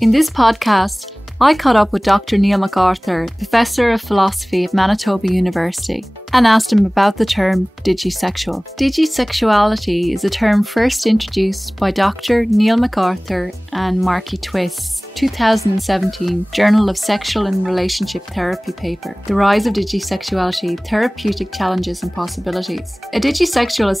In this podcast, I caught up with Dr. Neil McArthur, Professor of Philosophy at Manitoba University and asked him about the term digisexual. Digisexuality is a term first introduced by Dr. Neil McArthur and Markie Twist's 2017 Journal of Sexual and Relationship Therapy paper, The Rise of Digisexuality Therapeutic Challenges and Possibilities. A digisexual is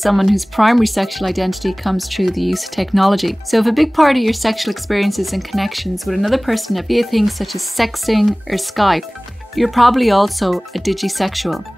someone whose primary sexual identity comes through the use of technology. So, if a big part of your sexual experiences and connections with another person via things such as sexting or Skype, you're probably also a digisexual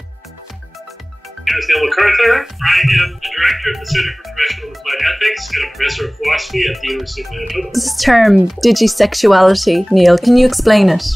is Neil McArthur. I am the director of the Center for Professional Applied Ethics and a professor of philosophy at the University of Manitoba. This term, digisexuality, Neil, can you explain it?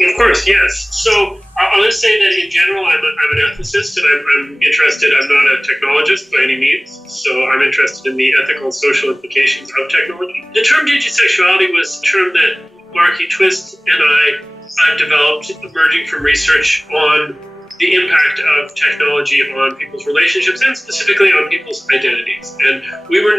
Of course, yes. So I'll just say that in general, I'm, a, I'm an ethicist and I'm, I'm, interested. I'm not a technologist by any means, so I'm interested in the ethical and social implications of technology. The term digisexuality was a term that Markie Twist and I uh, developed emerging from research on the impact of technology on people's relationships and specifically on people's identities. And we were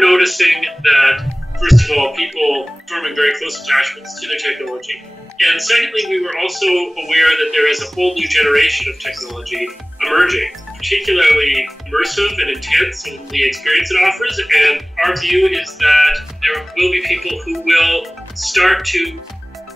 noticing that, first of all, people forming very close attachments to their technology. And secondly, we were also aware that there is a whole new generation of technology emerging, particularly immersive and intense in the experience it offers. And our view is that there will be people who will start to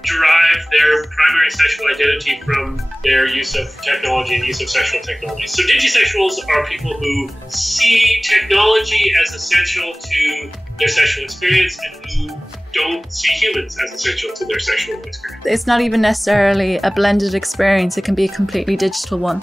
derive their primary sexual identity from their use of technology and use of sexual technology. So digisexuals are people who see technology as essential to their sexual experience and who don't see humans as essential to their sexual experience. It's not even necessarily a blended experience, it can be a completely digital one.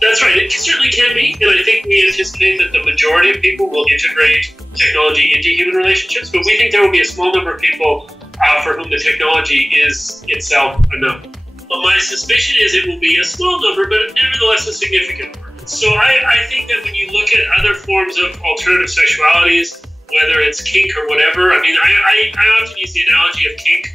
That's right, it certainly can be. And I think we anticipate that the majority of people will integrate technology into human relationships, but we think there will be a small number of people uh, for whom the technology is itself enough. But my suspicion is it will be a small number, but nevertheless a significant number. So I, I think that when you look at other forms of alternative sexualities, whether it's kink or whatever, I mean, I, I, I often use the analogy of kink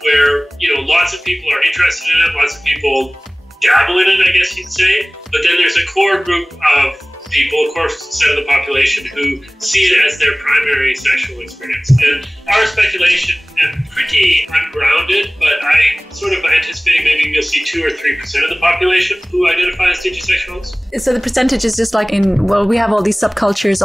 where, you know, lots of people are interested in it, lots of people dabble in it, I guess you'd say. But then there's a core group of people, of course, set of the population who see it as their primary sexual experience. And our speculation is pretty ungrounded, but I sort of anticipating maybe you'll see two or three percent of the population who identify as digisexuals. So the percentage is just like in well, we have all these subcultures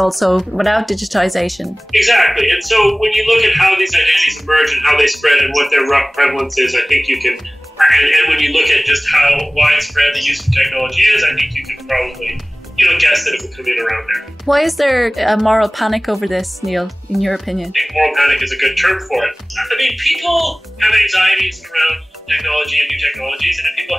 also without digitization. Exactly, and so when you look at how these identities emerge and how they spread and what their rough prevalence is, I think you can. And, and when you look at just how widespread the use of technology is, I think you can probably you know, guess that it would come in around there. Why is there a moral panic over this, Neil, in your opinion? I think moral panic is a good term for it. I mean, people have anxieties around technology and new technologies, and people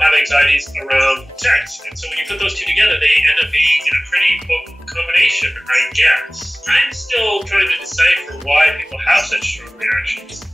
have anxieties around sex. And so when you put those two together, they end up being in a pretty potent combination, I guess. I'm still trying to decipher why people have such strong reactions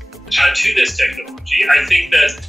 uh, to this technology. I think that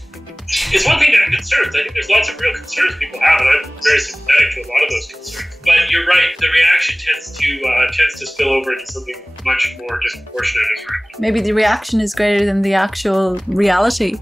it's one thing to have concerns. I think there's lots of real concerns people have, and I'm very sympathetic to a lot of those concerns. But you're right; the reaction tends to uh, tends to spill over into something much more disproportionate. Maybe the reaction is greater than the actual reality.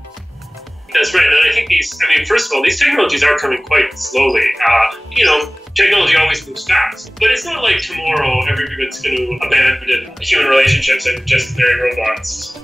That's right, and I think these. I mean, first of all, these technologies are coming quite slowly. Uh, you know, technology always moves fast, but it's not like tomorrow everybody's going to abandon human relationships and just marry robots.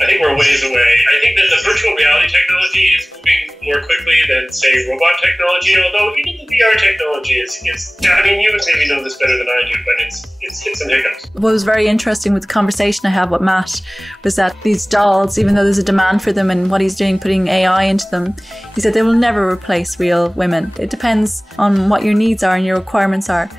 I think we're ways away. I think that the virtual reality technology is moving more quickly than, say, robot technology. Although even the VR technology is, is I mean, you would maybe know this better than I do, but it's it's hit some hiccups. What was very interesting with the conversation I had with Matt was that these dolls, even though there's a demand for them and what he's doing, putting AI into them, he said they will never replace real women. It depends on what your needs are and your requirements are.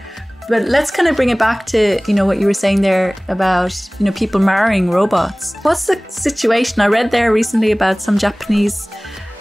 But let's kind of bring it back to, you know, what you were saying there about, you know, people marrying robots. What's the situation? I read there recently about some Japanese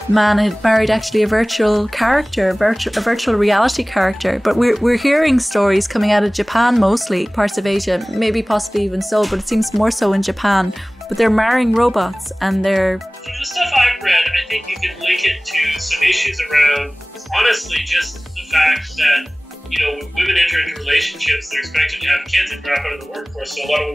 man had married actually a virtual character, virtual, a virtual reality character. But we're, we're hearing stories coming out of Japan mostly, parts of Asia, maybe possibly even so, but it seems more so in Japan. But they're marrying robots and they're. From the stuff I've read, I think you can link it to some issues around, honestly, just the fact that you know, when women enter into relationships, they're expected to have kids and drop out of the workforce. So a lot of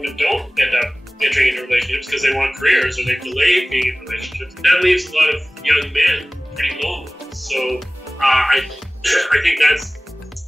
women don't end up entering into relationships because they want careers or they delay being in relationships. That leaves a lot of young men pretty lonely. So uh, I, I think that's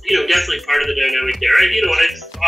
you know definitely part of the dynamic there. And you know,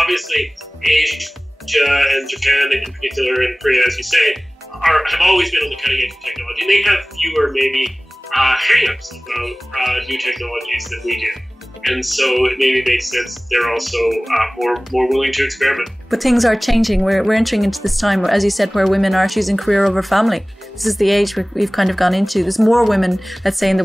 obviously Asia and Japan in particular, and Korea, as you say, are have always been on the cutting edge of technology, and they have fewer maybe uh, hangups about uh, new technologies than we do and so it maybe makes sense they're also uh, more more willing to experiment. But things are changing. We're, we're entering into this time, as you said, where women are choosing career over family. This is the age we've kind of gone into. There's more women, let's say, in the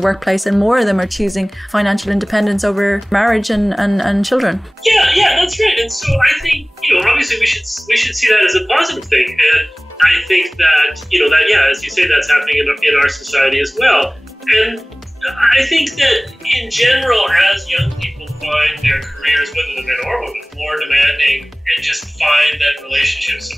workplace, and more of them are choosing financial independence over marriage and, and, and children. Yeah, yeah, that's right. And so I think you know, obviously, we should we should see that as a positive thing. And I think that you know that yeah, as you say, that's happening in, in our society as well. And I think that in general, as young people find their careers, whether they're men or women, more demanding and just find that relationships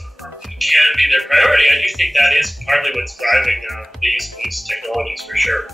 can be their priority, I do think that is partly what's driving uh, the use of these technologies for sure.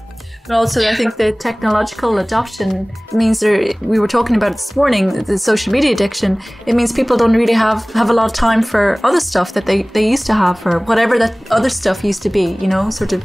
But also, I think the technological adoption means. We were talking about this morning. The social media addiction. It means people don't really have have a lot of time for other stuff that they they used to have for whatever that other stuff used to be. You know, sort of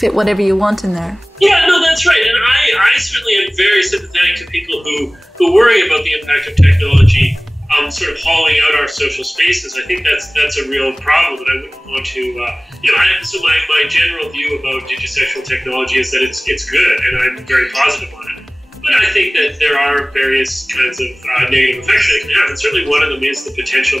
fit whatever you want in there. Yeah, no, that's right. And I I certainly am very sympathetic to people who who worry about the impact of technology um, sort of hauling out our social spaces. I think that's that's a real problem, and I wouldn't want to. Uh, you know, I, so my, my general view about digisexual technology is that it's it's good, and I'm very positive on it. But I think that there are various kinds of uh, negative effects that can happen. Certainly, one of them is the potential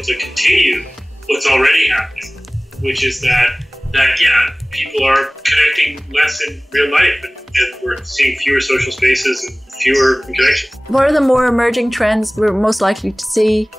to continue what's already happening, which is that that yeah, people are connecting less in real life, and, and we're seeing fewer social spaces and fewer connections. What are the more emerging trends we're most likely to see,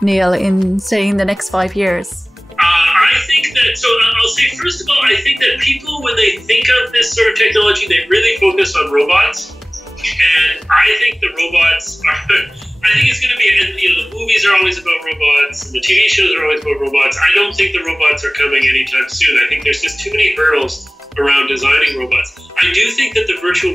Neil, in say in the next five years? Uh, I think that so. I'll say first of all, I think that people, when they think of this sort of technology, they really focus on robots, and I think the robots are. I think it's going to be, you know, the movies are always about robots, and the TV shows are always about robots. I don't think the robots are coming anytime soon. I think there's just too many hurdles around designing robots. I do think that the virtual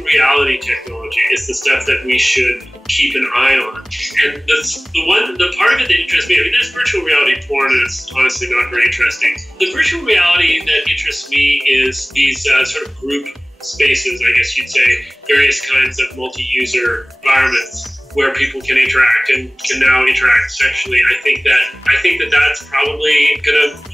reality technology is the stuff that we should keep an eye on. And the, the one, the part of it that interests me, I mean, there's virtual reality porn, and it's honestly not very interesting. The virtual reality that interests me is these uh, sort of group spaces, I guess you'd say, various kinds of multi-user environments where people can interact and can now interact sexually. I think that I think that that's probably going to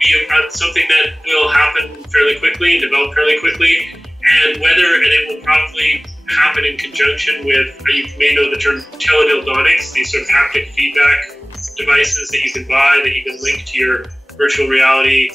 be uh, something that will happen fairly quickly and develop fairly quickly. And whether and it will probably happen in conjunction with uh, you may know the term teledildonics, these sort of haptic feedback devices that you can buy that you can link to your virtual reality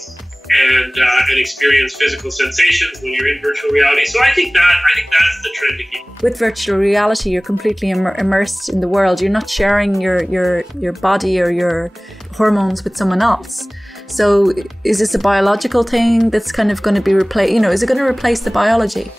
and uh, and experience physical sensations when you're in virtual reality. So I think that I think that's the trend to keep. With virtual reality, you're completely Im- immersed in the world. You're not sharing your your your body or your hormones with someone else. So is this a biological thing that's kind of going to be replaced? You know, is it going to replace the biology?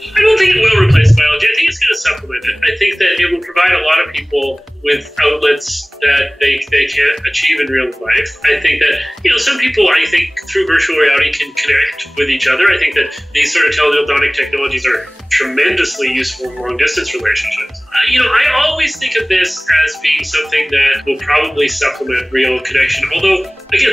I don't think it will replace biology. I think it's going to supplement it. I think that it will provide a lot of people with outlets that they, they can't achieve in real life. I think that, you know, some people, I think, through virtual reality can connect with each other. I think that these sort of teledildonic technologies are tremendously useful in long distance relationships. Uh, you know, I always think of this as being something that will probably supplement real connection. Although, again,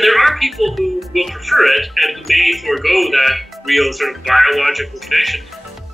there are people who will prefer it and who may forego that real sort of biological connection.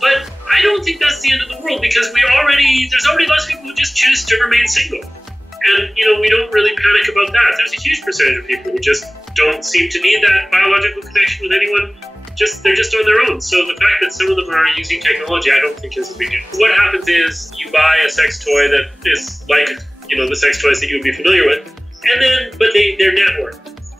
But I don't think that's the end of the world because we already there's already lots of people who just choose to remain single. And you know, we don't really panic about that. There's a huge percentage of people who just don't seem to need that biological connection with anyone. Just they're just on their own. So the fact that some of them are using technology, I don't think is a big deal. What happens is you buy a sex toy that is like you know the sex toys that you would be familiar with, and then but they they're networked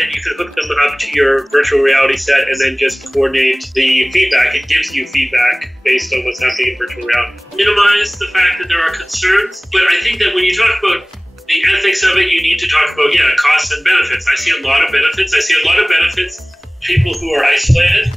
and you can hook them up to your virtual reality set and then just coordinate the feedback. It gives you feedback based on what's happening in virtual reality. Minimize the fact that there are concerns, but I think that when you talk about the ethics of it, you need to talk about, yeah, costs and benefits. I see a lot of benefits. I see a lot of benefits people who are isolated.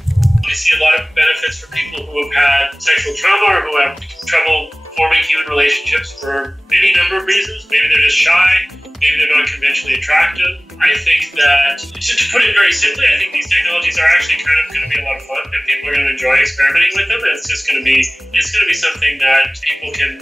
I see a lot of benefits for people who have had sexual trauma or who have trouble forming human relationships for any number of reasons. Maybe they're just shy maybe they're not conventionally attractive. I think that, to, put it very simply, I think these technologies are actually kind of going to be a lot of fun, and people are going to enjoy experimenting with them. It's just going to be, it's going to be something that people can,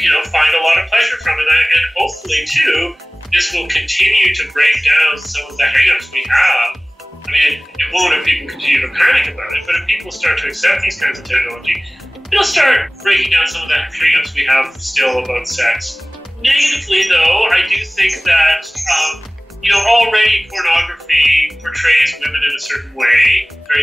you know, find a lot of pleasure from, and, and hopefully too, this will continue to break down some of the hangups we have. I mean, it won't if people continue to panic about it, but if people start to accept these kinds of technology, it'll start breaking down some of the hangups we have still about sex Negatively, though, I do think that um, you know, already pornography portrays women in a certain way, very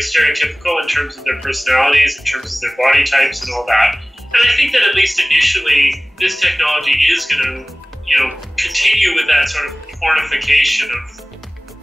stereotypical in terms of their personalities, in terms of their body types, and all that. And I think that at least initially, this technology is going to, you know, continue with that sort of pornification of,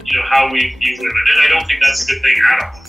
you know, how we view women. And I don't think that's a good thing at all.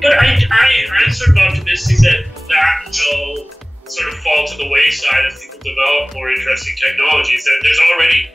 But I, I, I'm sort of optimistic that that will sort of fall to the wayside as people develop more interesting technologies. There's already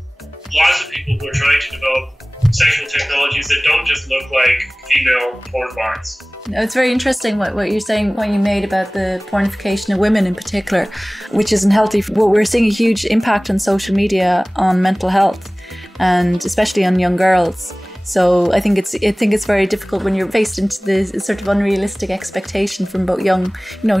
lots of people who are trying to develop sexual technologies that don't just look like female porn bots. It's very interesting what, what you're saying, what you made about the pornification of women in particular, which isn't healthy. What we're seeing a huge impact on social media on mental health and especially on young girls. So I think it's I think it's very difficult when you're faced into this sort of unrealistic expectation from both young, you know,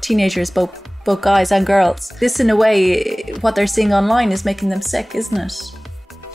teenagers, both both guys and girls. This, in a way, what they're seeing online is making them sick, isn't it?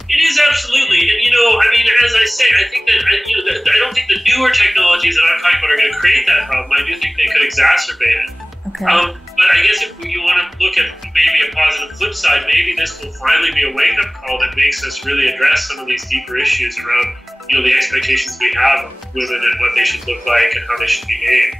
It is absolutely, and you know, I mean, as I say, I think that you know, I don't think the newer technologies that I'm talking about are going to create that problem. I do think they could exacerbate it. Okay. Um, but I guess if you want to look at maybe a positive flip side, maybe this will finally be a wake up call that makes us really address some of these deeper issues around, you know, the expectations we have of women and what they should look like and how they should behave.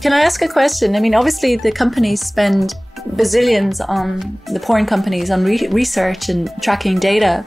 Can I ask a question? I mean, obviously, the companies spend bazillions on the porn companies on re- research and tracking data,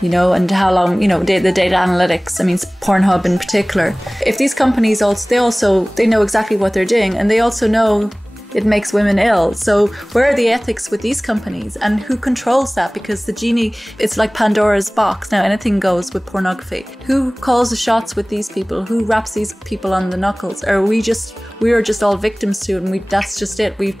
you know, and how long, you know, the, the data analytics. I mean, Pornhub in particular. If these companies also, they also they know exactly what they're doing, and they also know it makes women ill. So where are the ethics with these companies and who controls that? Because the genie, it's like Pandora's box. Now anything goes with pornography. Who calls the shots with these people? Who raps these people on the knuckles? Or are we just we are just all victims to it and we that's just it. We have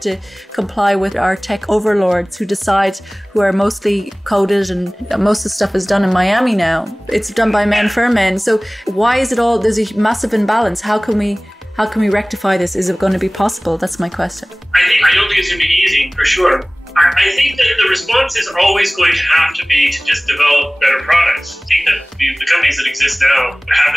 to comply with our tech overlords who decide who are mostly coded and most of the stuff is done in Miami now. It's done by men for men. So why is it all there's a massive imbalance? How can we how can we rectify this? Is it going to be possible? That's my question. I think I don't think it's going to be easy for sure. I think that the response is always going to have to be to just develop better products. I think that the, the, companies that exist now have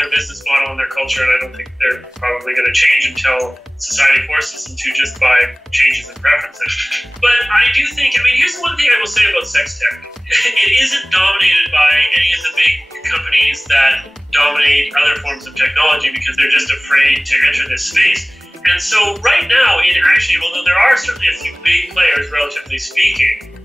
their business model and their culture, and I don't think they're probably going to change until society forces them to just by changes in preferences. But I do think, I mean, here's one thing I will say about sex tech it isn't dominated by any of the big companies that dominate other forms of technology because they're just afraid to enter this space. And so right now, in actually, although there are certainly a few big players, relatively speaking,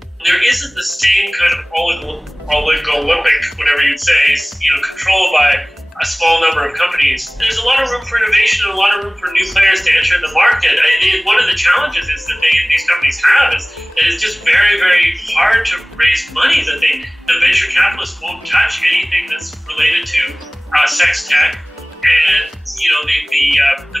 there isn't the same kind of oligopolistic, whatever you'd say, you know, controlled by a small number of companies. There's a lot of room for innovation and a lot of room for new players to enter the market. One of the challenges is that they, these companies have is that it's just very, very hard to raise money. That they, the venture capitalists won't touch anything that's related to uh, sex tech and you know the the, uh, the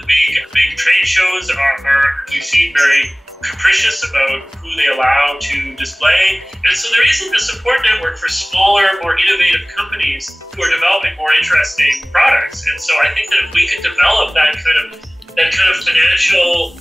big big trade shows are, are we've very capricious about who they allow to display, and so there isn't a support network for smaller, more innovative companies who are developing more interesting products. And so I think that if we could develop that kind of that kind of financial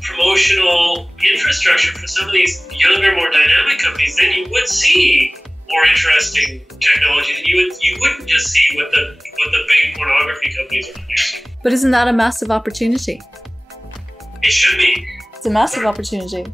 promotional infrastructure for some of these younger, more dynamic companies, then you would see more interesting technologies, and you would you wouldn't just see what the what the big pornography companies are producing. But isn't that a massive opportunity? It should be. It's a massive opportunity.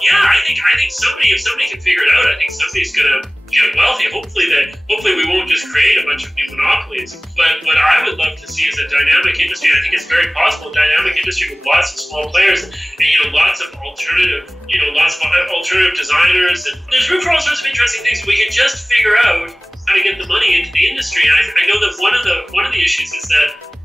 Yeah, I think I think somebody if somebody can figure it out, I think somebody's gonna get wealthy. Hopefully that hopefully we won't just create a bunch of new monopolies. But what I would love to see is a dynamic industry. I think it's very possible, a dynamic industry with lots of small players and you know lots of alternative, you know, lots of alternative designers. And there's room for all sorts of interesting things. We can just figure out how to get the money into the industry. And I, I know that one of the one of the issues is that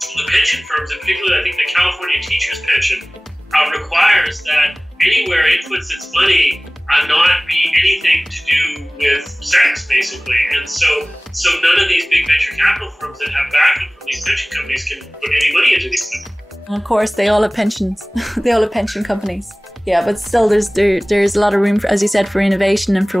the pension firms, and particularly I think the California teachers pension, uh, requires that anywhere it puts its money uh, not be anything to do with sex, basically. And so, so none of these big venture capital firms that have backing from these pension companies can put any money into these companies. Of course, they all have pensions. they all have pension companies. Yeah, but still, there's there, there's a lot of room, for, as you said, for innovation and for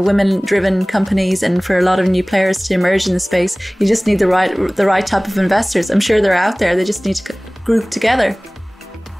women-driven companies and for a lot of new players to emerge in the space. You just need the right the right type of investors. I'm sure they're out there. They just need to group together.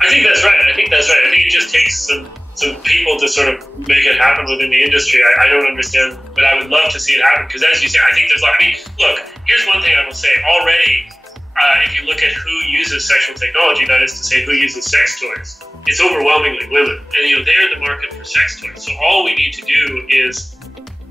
I think that's right. I think that's right. I think it just takes some some people to sort of make it happen within the industry. I, I don't understand, but I would love to see it happen because, as you say, I think there's. I mean, look. Here's one thing I will say. Already, uh, if you look at who uses sexual technology, that is to say, who uses sex toys, it's overwhelmingly women, and you know they're the market for sex toys. So all we need to do is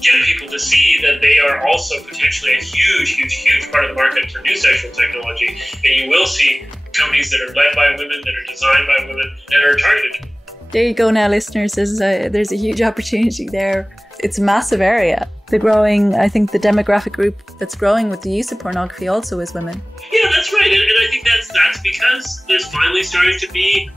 get people to see that they are also potentially a huge, huge, huge part of the market for new sexual technology. And you will see companies that are led by women, that are designed by women, that are targeted. There you go now, listeners. There's a, there's a huge opportunity there. It's a massive area. The growing, I think the demographic group that's growing with the use of pornography also is women. Yeah, that's right. And, and I think that's that's because there's finally starting to be,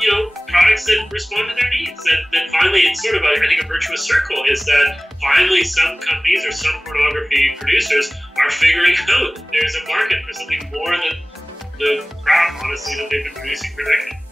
you know, products that respond to their needs. That, that finally, it's sort of, a, I think, a virtuous circle is that finally some companies or some pornography producers are figuring out there's a market for something more than the crap, honestly, that they've been producing for decades.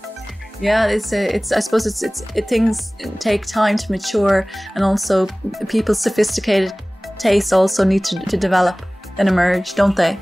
Yeah, it's a, it's. I suppose it's it's it, things take time to mature, and also people's sophisticated tastes also need to, to develop and emerge, don't they?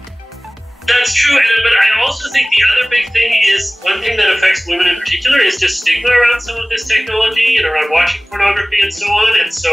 That's true, but I also think the other big thing is one thing that affects women in particular is just stigma around some of this technology and around watching pornography and so on. And so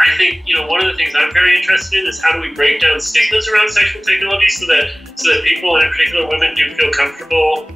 I think you know one of the things I'm very interested in is how do we break down stigmas around sexual technology so that so that people, and in particular women, do feel comfortable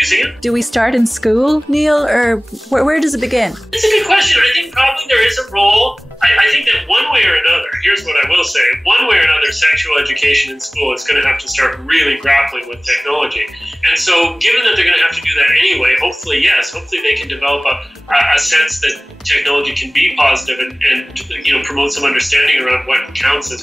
using it. Do we start in school, Neil, or where, where does it begin? It's a good question. I think probably there is a role. I, I, think that one way or another, here's what I will say one way or another, sexual education in school is going to have to start really grappling with technology. And so, given that they're going to have to do that anyway, hopefully, yes, hopefully they can develop a, a sense that technology can be positive and, and you know promote some understanding around what counts as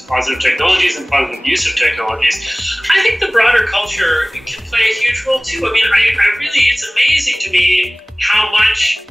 positive technologies and positive use of technologies. I think the broader culture can play a huge role too. I mean, I, I really, it's amazing to me how much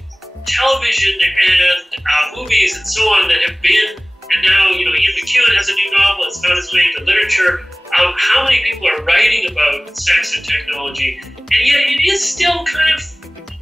television and uh, movies and so on that have been, and now, you know, Ian McEwan has a new novel, it's found its way into literature. Um, how many people are writing about sex and technology? And yet it is still kind of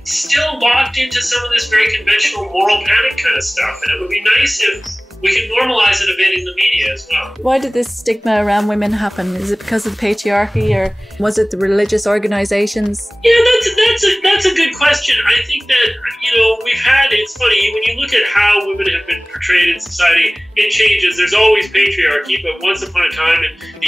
still locked into some of this very conventional moral panic kind of stuff. And it would be nice if we can normalize it a bit in the media as well. Why did this stigma around women happen? Is it because of the patriarchy, or was it the religious organizations? Yeah, that's that's a that's a good question. I think that you know we've had. It's funny when you look at how women have been portrayed in society. It changes. There's always patriarchy, but once upon a time in the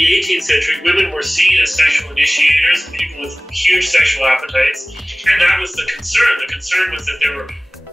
18th century, women were seen as sexual initiators, people with huge sexual appetites, and that was the concern. The concern was that there were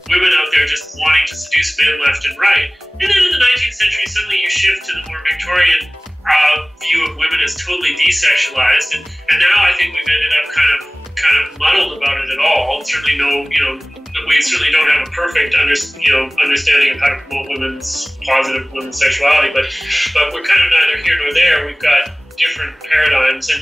women out there just wanting to seduce men left and right. And then in the 19th century, suddenly you shift to the more Victorian uh, view of women as totally desexualized, and, and now I think we've ended up kind of kind of muddled about it at all. Certainly, no, you know, we certainly don't have a perfect under, you know understanding of how to promote women's positive women's sexuality, but but we're kind of neither here nor there. We've got different paradigms, and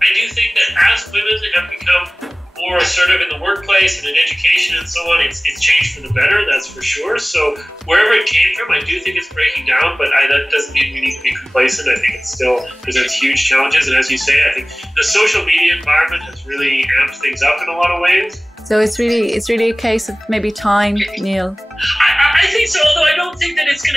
I do think that as women have become more assertive in the workplace and in education and so on, it's, it's changed for the better, that's for sure. So wherever it came from, I do think it's breaking down, but I, that doesn't mean we need to be complacent. I think it still presents huge challenges. And as you say, I think the social media environment has really amped things up in a lot of ways. So it's really it's really a case of maybe time, Neil. I, I think so, although I don't think that it's going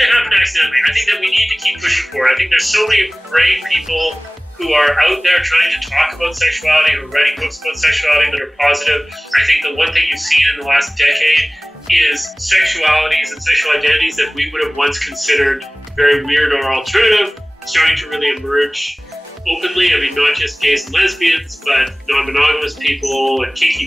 to happen accidentally. I think that we need to keep pushing for it. I think there's so many brave people who are out there trying to talk about sexuality or writing books about sexuality that are positive. I think the one thing you've seen in the last decade is sexualities and sexual identities that we would have once considered very weird or alternative starting to really emerge openly. I mean, not just gays and lesbians, but non monogamous people and kinky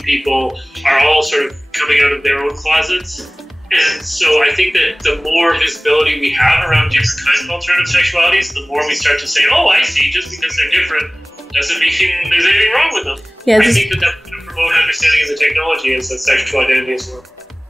people are all sort of coming out of their own closets. And so I think that the more visibility we have around different kinds of alternative sexualities, the more we start to say, oh, I see, just because they're different doesn't mean there's anything wrong with them. Yeah, I think that that's going to promote understanding of the technology as a sexual identity as well.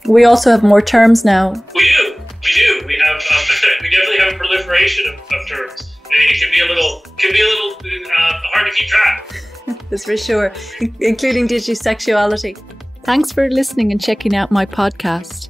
We also have more terms now. We do. We do. We have. Um, we definitely have a proliferation of, of terms. And it can be a little, can be a little uh, hard to keep track. That's for sure, including digisexuality. Thanks for listening and checking out my podcast.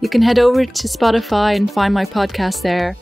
You can head over to Spotify and find my podcast there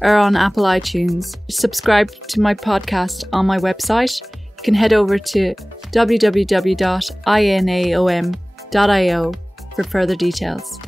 or on Apple iTunes. Subscribe to my podcast on my website. You can head over to www.inaom.io for further details.